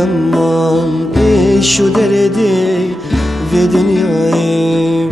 Ey şu deredi ve dünyayı.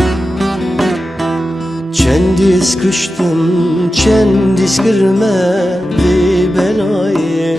Çendiz kıştım çendiz girme ve belayı.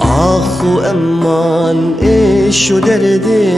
Ahu emman ey şu deredi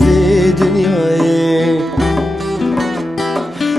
ve dünyayı.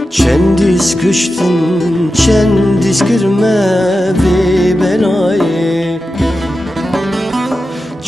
Çendiz kıştım çendiz girme ve belayı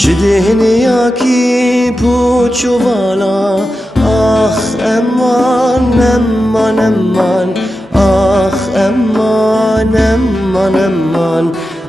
Cidihni yaki pu çuvala Ah emman emman emman Ah emman emman emman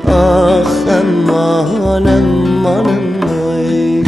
Ah emman emman emman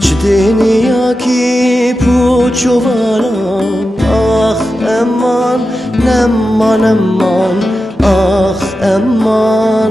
Cidini yaki pu çuvala Ah emman emman emman Ah emman emman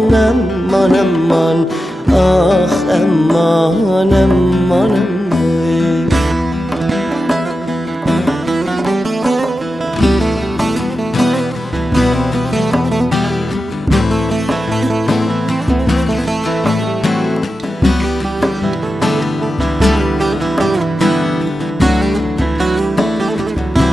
Ah emman emman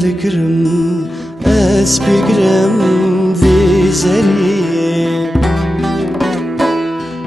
Grim es bigrim vizeri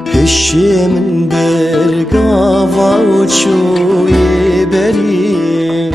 Peşimin bir gava uçu beri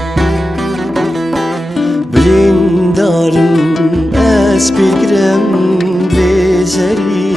Brindarım es bigrim vizeri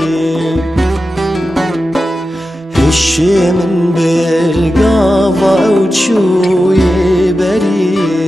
Eşimin bir gava uçuyor beri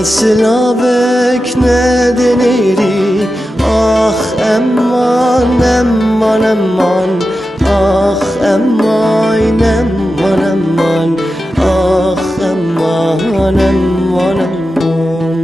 Ne silabek ne deneri Ah emman emman emman Ah emman emman emman Ah emman emman emman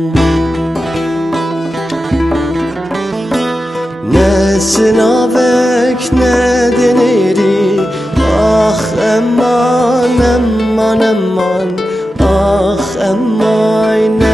Ne sinavek ne emman Ah emman emman emman Ah emman